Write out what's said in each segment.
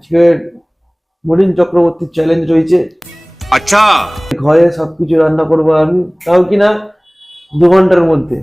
আজকে মরিন চক্রবর্তীর চ্যালেঞ্জ রয়েছে। আচ্ছা। ঘরে সবকিছু রান্না করব আমি। তাও কিনা দু ঘণ্টার মধ্যে।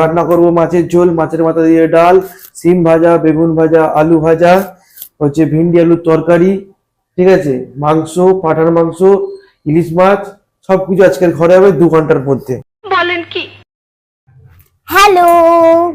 রান্না করব মাছের ঝোল মাছের মাথা দিয়ে ডাল সিম ভাজা বেগুন ভাজা আলু ভাজা হচ্ছে ভিন্ডি আলুর তরকারি ঠিক আছে? মাংস পাঠার মাংস ইলিশ মাছ সবকিছু আজকাল ঘরে হবে দু ঘণ্টার মধ্যে। হ্যালো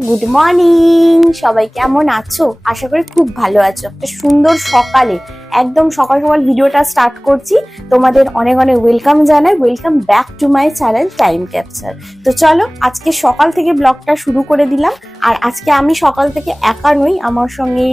গুড মর্নিং সবাই কেমন আছো? আশা করি খুব ভালো আছো। সুন্দর সকালে, একদম সকাল সকাল ভিডিওটা স্টার্ট করছি। তোমাদের অনেক অনেক ওয়েলকাম জানাই। Welcome back to my channel time capture তো চলো, আজকে সকাল থেকে ব্লগটা শুরু করে দিলাম। আর আজকে আমি সকাল থেকে একা নই, আমার সঙ্গে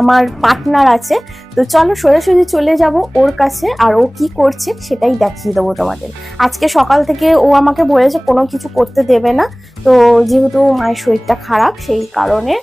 আমার পার্টনার আছে। তো চলো সোজাসুজি চলে যাব ওর কাছে আর ও কি করছে সেটাই দেখিয়ে দেবো তোমাদের। আজকে সকাল থেকে ও আমাকে বলেছে কোনো কিছু করতে দেবে না। তো যেহেতু মায়ের শরীরটা খারাপ, সেই কারণে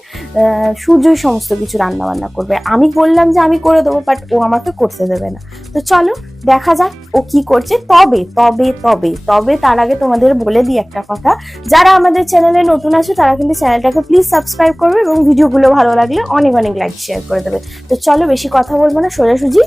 সূর্যই সমস্ত কিছু রান্না বান্না করবে। আমি বললাম যে আমি করে দেবো বাট ও আমাকে করতে দেবে না। তো চলো, দেখা যাক ও কি করছে। তবে তবে তবে তবে তার আগে তোমাদের বলে দিই একটা কথা। যারা আমাদের চ্যানেলে নতুন আছে, তারা কিন্তু চ্যানেলটাকে প্লিজ সাবস্ক্রাইব করবে এবং ভিডিওগুলো ভালো লাগলে অনেক অনেক লাইক শেয়ার করে দেবে। তো চলো, বেশি কথা বলব না সোজাসুজি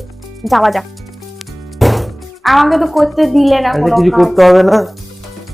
যাওয়া যাক। আমাকে তো করতে দিলে না কোনো কিছু করতে হবে না?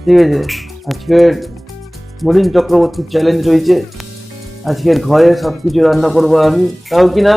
ঠিক আছে। আজকে মলিন চক্রবর্তীর চ্যালেঞ্জ রয়েছে। আজকের ঘরে সবকিছু রান্না করব আমি। তাও কিনা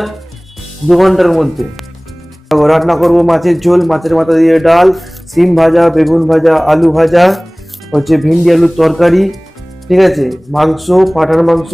দু ঘণ্টার মধ্যে। রান্না করব মাছের ঝোল মাছের মাথা দিয়ে ডাল সিম ভাজা বেগুন ভাজা আলু ভাজা হচ্ছে ভিন্ডি আলুর তরকারি ঠিক আছে? মাংস পাঠার মাংস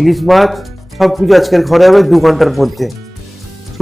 ইলিশ মাছ সবকিছু আজকের ঘরে হবে দু ঘণ্টার মধ্যে।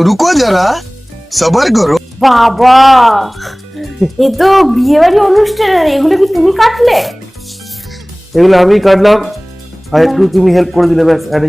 রুকো যারা সবার করো বাবা এ তো বিয়ে বাড়ি অনুষ্ঠান আর এগুলো কি তুমি কাটলে? এগুলো আমি কাটলাম আর একটু তুমি হেল্প করে দিলে ব্যাস আরে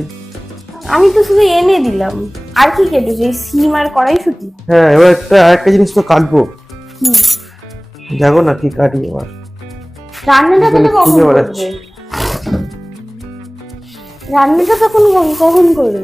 আমি তো শুধু এনে দিলাম। আর কি কেটে যে সিম আর কড়াইশুটি? হ্যাঁ এবার একটা আরেকটা জিনিস তো কাটবো। যাব না কি কাটি এবার? রান্নাটা তো কখন করবে? রান্নাটা তখন কখন করবে?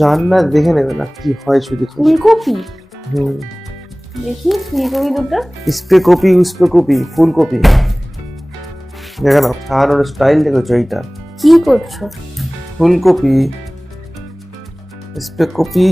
রান্না দেখে নেবে না কি হয় শুধু ফুলকপি? হুম। দেখি ফুলকপি দুটো। স্প্রে কপি উস্পে কপি ফুলকপি। দেখে না খাওয়ানোর স্টাইল দেখেছ এইটা। কি করছ? ফুলকপি স্প্রে কপি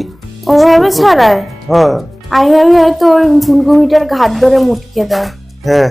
ওভাবে ছাড়ায়? হ্যাঁ। আই আমি হয়তো ওই ফুলকপিটার ঘাট ধরে মুটকে দেয় হ্যাঁ।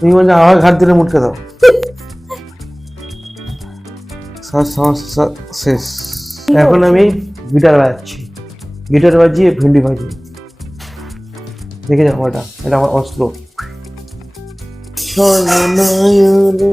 তুমি মানে আমার ঘাট ধরে মুটকে দাও। শেষ। এখন আমি গিটার বাজাচ্ছি। গিটার বাজিয়ে ভেন্ডি ভাজি। দেখে যাও ওটা এটা আমার অস্ত্র। স্বর্ণনয়নে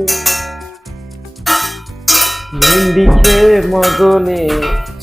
ভেন্ডি খেয়ে মদনে।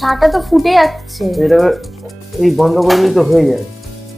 চাটা তো ফুটে যাচ্ছে। এটা এই বন্ধ তো হয়ে যায়।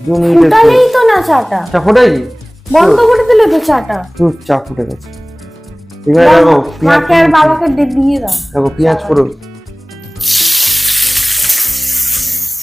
দু ফুটালেই তো না চাটা। চা ফোটাইনি বন্ধ করে দিলে তো চাটা। তো চা ফুটে গেছে। এবার দেখো পেঁয়াজ বাবাকে দিয়ে দাও। দেখো পেঁয়াজ করো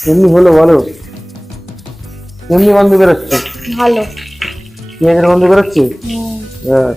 এমনি হলো বলো। এমনি গন্ধ বেরোচ্ছে? ভালো। পেঁয়াজের গন্ধ বেরোচ্ছে? হ্যাঁ।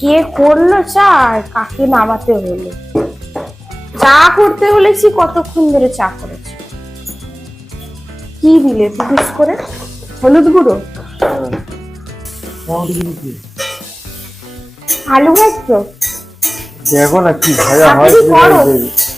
কে করল চা আর কাকে নামাতে হলো? চা করতে বলেছি কতক্ষণ ধরে চা করেছে? কি দিলে টুকুস করে? হলুদ গুঁড়ো? আলু ভাজছো দেখো না কি ভাজা হয়।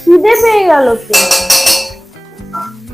খিদে পেয়ে গেল তো।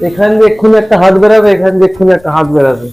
এখান দিয়ে এক্ষুনি একটা হাত বেরাবে এখান দিয়ে এক্ষুনি একটা হাত বেরাবে।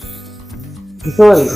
বুঝতে পারলে?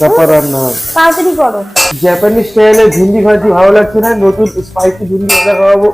ব্যাপার আর না। তাড়াতাড়ি করো। জাপানিজ স্টাইলে ভিন্ডি ভাজি ভালো লাগছে না নতুন স্পাইসি ভিন্ডি ভাজা খাওয়াবো।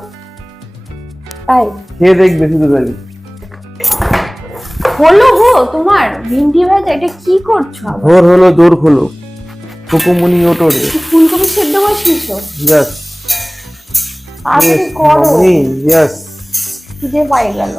তাই? খেয়ে দেখবে শুধু খালি হলো গো তোমার ভিন্ডি ভাজা এটা কি করছ ভোর হলো দৌড় ওটোরে ফুলকপি সেদ্ধ বসিয়েছো? ইয়াস তাড়াতাড়ি করো। ইয়াস খিদে পাই গেল।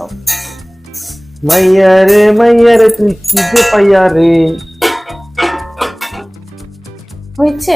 মাইয়া রে মাইয়া রে তুই কিদে পাইয়া রে হয়েছে?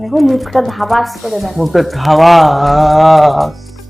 দেখো মুখটা ধাবাস করে দেখো। মুখে খাওয়া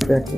দেখো।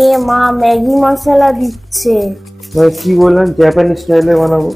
এ মা ম্যাগি মশলা দিচ্ছে। মানে কি বললাম জাপানিজ স্টাইলে বানাবো।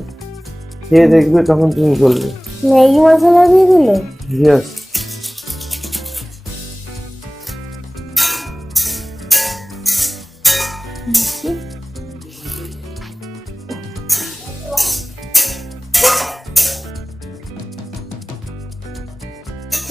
খেয়ে দেখবে তখন তুমি বলবে। ম্যাগি মশলা দিয়ে দিলে? ইয়েস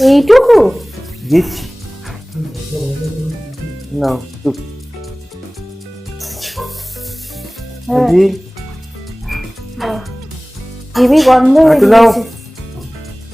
এইটুকু? দিচ্ছি। না চুপ হ্যাঁ। জি গন্ধ হয়ে গেছে।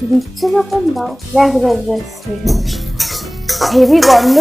দিচ্ছে যখন দাও। ব্যাস ব্যাস ব্যাস হেভি গন্ধ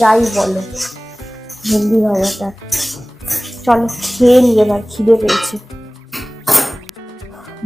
যাই বলো। ভেন্ডি ভাজাটা চলো খেয়ে নিয়ে এবার খিদে পেয়েছে।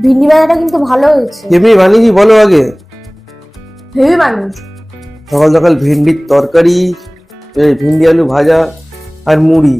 ভিন্ডি ভাজাটা কিন্তু ভালো হয়েছে। এমনি বানিয়েছি বলো আগে। হেভি মানুষ সকাল সকাল ভেন্ডির তরকারি এই ভেন্ডি আলু ভাজা আর মুড়ি।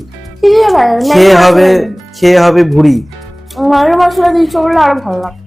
খেয়ে হবে খেয়ে হবে ভুড়ি। মায়ের মশলা দিয়েছ বলে আরও ভালো লাগে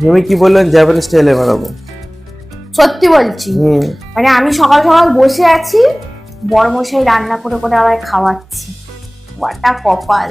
তুমি কি বললেন জাপানি স্টাইলে বানাবো। সত্যি বলছি। মানে আমি সকাল সকাল বসে আছি বড় মশাই রান্না করে করে আবার খাওয়াচ্ছি। ওয়াটা কপাল।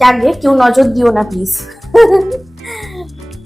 যাকে কেউ নজর দিও না প্লিজ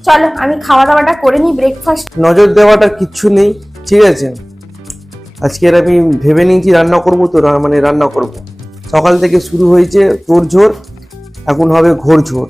চলো আমি খাওয়া দাওয়াটা করে নিই ব্রেকফাস্ট নজর দেওয়াটা কিচ্ছু নেই ঠিক আছে? আজকের আমি ভেবে নিয়েছি রান্না করব তো মানে রান্না করব। সকাল থেকে শুরু হয়েছে তোর ঝোর এখন হবে ঘোর ঝোর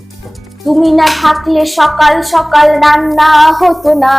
তুমি না থাকলে সকাল সকাল রান্না হতো না।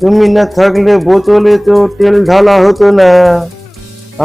তুমি না থাকলে বোতলে তো তেল ঢালা হতো না।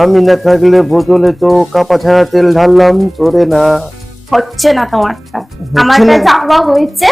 আমি না থাকলে বোতলে তো কাপা ছাড়া তেল ঢাললাম তোরে না। হচ্ছে না তোমারটা। আমারটা। যাওয়া হয়েছে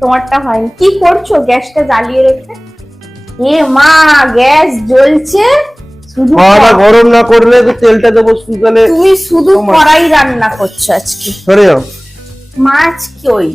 তোমারটা হয়নি। কি করছ? গ্যাসটা জ্বালিয়ে রেখে। এ মা গ্যাস জ্বলছে। শুধু খাওয়াটা গরম না করলে তো তেলটা দেবো শুকালে তুমি শুধু কড়াই রান্না করছ আজকে। সরে যাও মাছ কি ওই?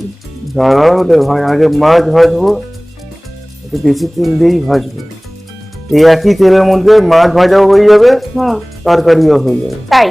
দাঁড়াও রে ভাই আগে মাছ ভাজবো। একটু বেশি তেল দিয়েই ভাজবো। এই একই তেলের মধ্যে মাছ ভাজাও হয়ে যাবে হুম। তরকারিও হয়ে যাবে। তাই?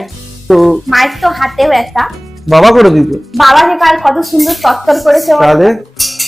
তো মায়ের তো হাতে ব্যথা। বাবা করে দিত বাবা যে কাল কত সুন্দর তত্তর করেছে? তাহলে?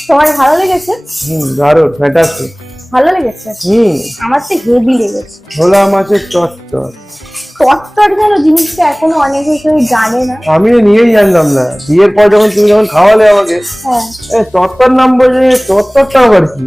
তোমার ভালো লেগেছে? হুম দারুণ ফ্যাটাস্টিক ভালো লেগেছে? হুম। আমার তো হেভি লেগেছে। ভোলা মাছের চচ্চর তত্তর জিনিসটা এখনও অনেকে কেউ জানে না। আমিও নিয়েই জানলাম না। বিয়ের পর যখন তুমি যখন খাওয়ালে আমাকে হ্যাঁ। নাম বলছে তত্তরটা আবার কি?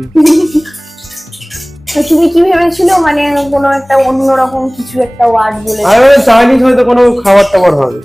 তুমি কি ভেবেছিল? মানে কোনো একটা অন্যরকম কিছু একটা ওয়ার্ড বলে আমি চাইনিজ হয়তো কোনো খাবার টাবার হবে।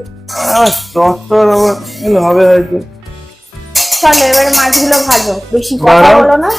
আর তত্তর আমার হবে হয়তো। চলো এবারে মাছগুলো ভাজো। বেশি কথা। বলো না।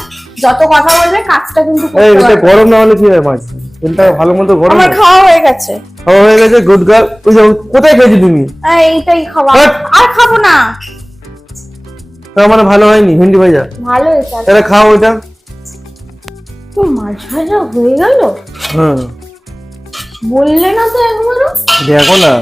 যত কথা বলবে কাজটা কিন্তু এই এটা। গরম না হলে কি হয় মাছ? তেলটা ভালো মতো গরম আমার খাওয়া হয়ে গেছে। খাওয়া হয়ে গেছে গুড গার্ল ওই যে কোথায় গেছি তুমি? এই, এইটাই খাওয়া। আর খাব না। মানে ভালো হয়নি ভেন্ডি ভাজা। ভালো হয়েছে তাহলে খাও ওইটা তো মাছ ভাজা হয়ে গেল? হ্যাঁ। বললে না তো একবারও। দেখো না।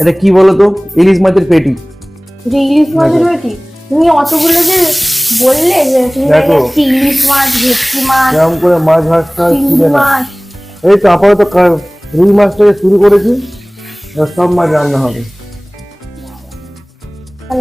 এটা কি বলো তো ইলিশ মাছের পেটি। যে ইলিশ মাছের পেটি। তুমি অতগুলো যে বললে যে তুমি ইলিশ মাছ ভেটকি মাছ এরকম করে মাছ ভাজতে হয় চিংড়ি মাছ। এই তো আপাতত রুই মাছ থেকে শুরু করেছি সব মাছ রান্না হবে।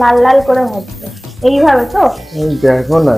লাল লাল করে ভাজবে। এইভাবে তো? এই দেখো না।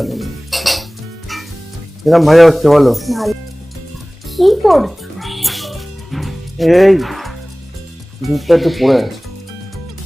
কিরম ভাজা হচ্ছে বলো? কি করছ? এই দুধটা একটু পড়ে আছে।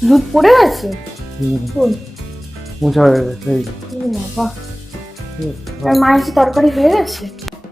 দুধ পড়ে গেছে হুম? মোছা হয়ে গেছে এই আর মাংস তরকারি হয়ে গেছে?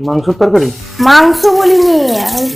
মাংসের তরকারি? মাংস বলিনি আমি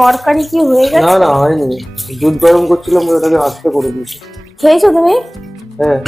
তরকারি কি হয়ে গেছে? না হয়নি। দুধ গরম করছিলাম ওটাকে আস্তে করে দিয়েছি। খেয়েছো তুমি? হ্যাঁ।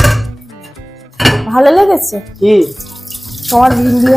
ভালো লেগেছে? কি? তোমার ভিন্ডি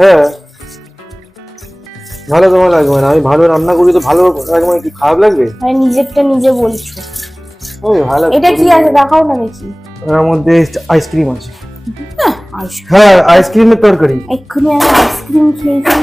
হ্যাঁ। ভালো তোমার লাগবে না। আমি ভালো রান্না করি তো ভালো লাগবে না কি খারাপ লাগবে? মানে নিজেরটা নিজে বলছো। ওই ভালো এটা কি আছে? দেখাও না দেখি। এর মধ্যে আইসক্রিম আছে। হ্যাঁ, আইসক্রিমের তরকারি। এক্ষুনি আমি আইসক্রিম খেয়েছি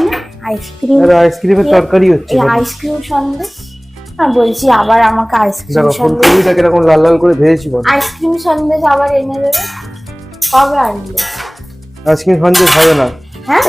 আইসক্রিম আর আইসক্রিমের তরকারি হচ্ছে আইসক্রিম সন্দেশ হ্যাঁ বলছি আবার আমাকে আইসক্রিম দেখো সন্দেশ ফুলকপিটা কীরকম লাল লাল করে ভেজেছি বল। আইসক্রিম সন্দেশ আবার এনে দেবে কবে আনবে? আইসক্রিম সন্দেশ হবে না। হ্যাঁ?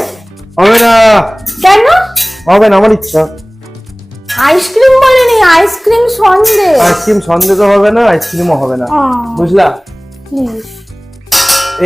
হবে না। কেন? হবে না আমার ইচ্ছা। আইসক্রিম বলেনি আইসক্রিম সন্দেশ আইসক্রিম সন্দেশও হবে না আইসক্রিমও হবে না। বুঝলা?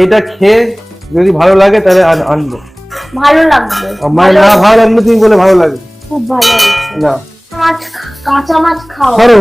এইটা খেয়ে যদি ভালো লাগে তাহলে আনব। ভালো লাগবে। আমার না ভালো লাগলে তুমি বলে ভালো লাগে। খুব ভালো না। মাছ কাঁচা মাছ খাও। সরো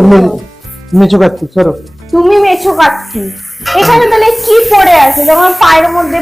মেচো কাটছি সরো। তুমি মেছো কাটছি এখানে তাহলে কি পড়ে আছে? তোমার পায়ের মধ্যে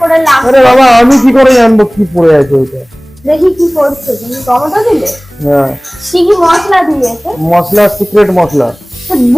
করে আরে লাগবে বাবা আমি কি করে জানব কি পড়ে আছে ওইটা? দেখি কি করছ তুমি টমেটো দিলে? হ্যাঁ। কি কি মশলা দিয়েছে? মশলা সিক্রেট মশলা।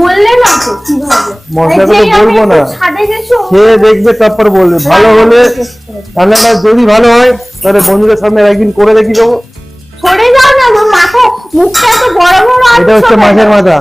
বললে না তো কীভাবে? মশলাগুলো এই বলব না। একটু ছাদে গেছো খেয়ে দেখবে তারপর বলবে। ভালো হলে রান্নাটা যদি ভালো হয় তাহলে বন্ধুদের সামনে একদিন করে দেখি দেবো। সরে যাও ওর মাথা মুখটা এত বড় বড় এটা হচ্ছে মাছের মাথা।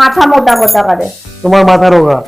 মাথা মোটা মোটা করে। তোমার মাথা রোগা।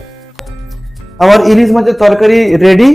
আমার ইলিশ মাছের তরকারি রেডি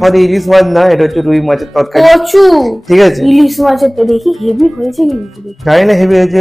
সরি ইলিশ মাছ না এটা হচ্ছে রুই মাছের তরকারি। কচু। ঠিক আছে। ইলিশ মাছের তো দেখি হেভি হয়েছে কিন্তু। জানি না হেভি হয়েছে।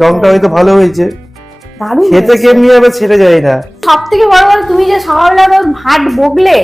দমটা হয়তো ভালো হয়েছে। খেতে কেমনি হবে সেটা যায় না। সব থেকে বড় কথা তুমি যে সকালবেলা তোর ভাত বগলে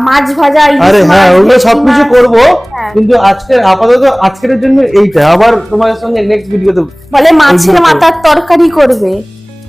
মাছ ভাজা আরে হ্যাঁ ওগুলো সবকিছু করব হ্যাঁ। কিন্তু আজকে আপাতত আজকের জন্য এইটা। আবার তোমার সঙ্গে নেক্সট ভিডিওতে বলে মাছের মাথার তরকারি করবে।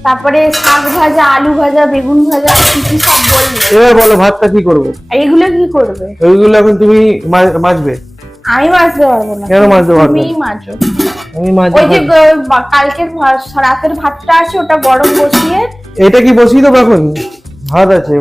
তারপরে শাক ভাজা আলু ভাজা বেগুন ভাজা কি কি সব বলবে। এবার বলো ভাতটা কি করব? এগুলো কি করবে? ওইগুলো এখন তুমি মা- মাজবে আমি মাছতে পারব না। কেন মাছতে পারবে মাছো আমি মাছ ওই যে কালকের রাতের ভাতটা আছে ওটা গরম বসিয়ে এটা কি বসিয়ে দেবো এখন? ভাত আছে।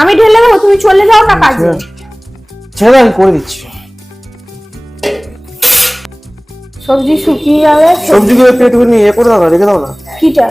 আমি ঢেলে দেবো তুমি চলে যাও না কাজে। ছেড়ে আমি করে দিচ্ছি। সবজি শুকিয়ে যাবে সবজিগুলো একটুখানি ইয়ে করে দাও না রেখে দাও না। কিটা?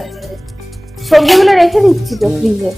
সবজিগুলো রেখে দিচ্ছি তো ফ্রিজে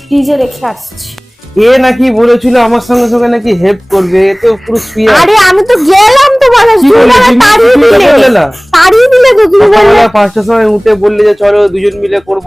ফ্রিজে রেখে আসছি। এ নাকি বলেছিল আমার সঙ্গে সঙ্গে নাকি হেল্প করবে তো পুরো শুয়ে আরে আমি তো গেলাম তো বলে তাড়িয়ে দিলে। তাড়িয়ে দিলে তো তুমি বললে। পাঁচটার সময় উঠে বললে যে চলো দুজন মিলে করব।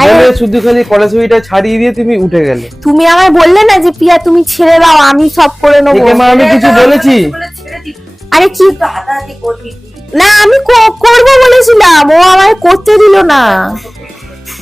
আরে- শুধু খালি কড়াশুড়িটা ছাড়িয়ে দিয়ে তুমি উঠে গেলে। তুমি আমায় বললে না যে পিয়া তুমি ছেড়ে দাও আমি সব করে নেব। মা আমি কিছু বলেছি? আরে কি না আমি করব বলেছিলাম ও আমায় করতে দিল না।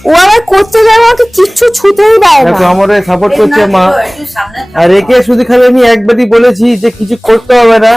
ও করতে আমাকে কিচ্ছু ছুতেই দেয় না। দেখো আমার সাপোর্ট করছে মা। আর একে শুধু খালি আমি একবারই বলেছি যে কিছু করতে হবে না।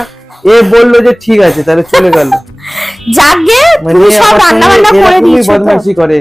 এ বলল যে ঠিক আছে তাহলে চলে গেল। যাকে মানে তুমি সব রান্না বান্না করে এরকমই দিয়েছ তো? বদমাইশি করে।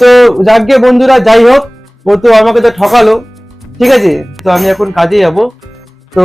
তো যাকে বন্ধুরা যাই হোক ও তো আমাকে তো ঠকালো। ঠিক আছে তো আমি এখন কাজে যাব। তো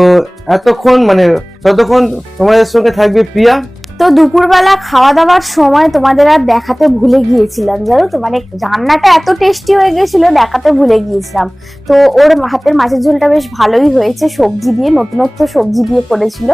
এতক্ষণ মানে ততক্ষণ তোমাদের সঙ্গে থাকবে প্রিয়া। তো দুপুরবেলা খাওয়া দাওয়ার সময় তোমাদের আর দেখাতে ভুলে গিয়েছিলাম, জানো তো? মানে রান্নাটা এত টেস্টি হয়ে গেছিল দেখাতে ভুলে গিয়েছিলাম। তো ওর হাতের মাছের ঝোলটা বেশ ভালোই হয়েছে, সবজি দিয়ে, নতুনত্ব সবজি দিয়ে করেছিল।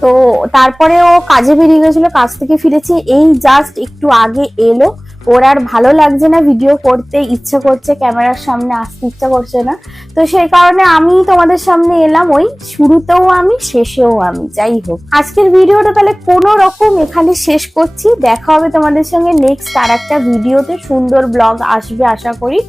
তো তারপরে ও কাজে বেরিয়ে গেছিল কাজ থেকে ফিরেছে। এই জাস্ট একটু আগে এলো। ওর আর ভালো লাগছে না ভিডিও করতে, ইচ্ছে করছে ক্যামেরার সামনে আসতে, ইচ্ছা করছে না। তো সেই কারণে আমি তোমাদের সামনে এলাম, ওই শুরুতেও আমি, শেষেও আমি, যাই হোক। আজকের ভিডিওটা তাহলে কোনো রকম এখানে শেষ করছি। দেখা হবে তোমাদের সঙ্গে নেক্সট আর একটা ভিডিওতে সুন্দর ব্লগ আসবে, আশা করি।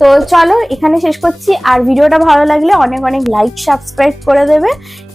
তো চলো, এখানে শেষ করছি। আর ভিডিওটা ভালো লাগলে অনেক অনেক লাইক সাবস্ক্রাইব করে দেবে।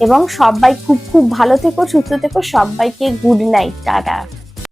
এবং সবাই খুব খুব ভালো থেকো, সুস্থ থেকো, সবাইকে গুড নাইট টাটা।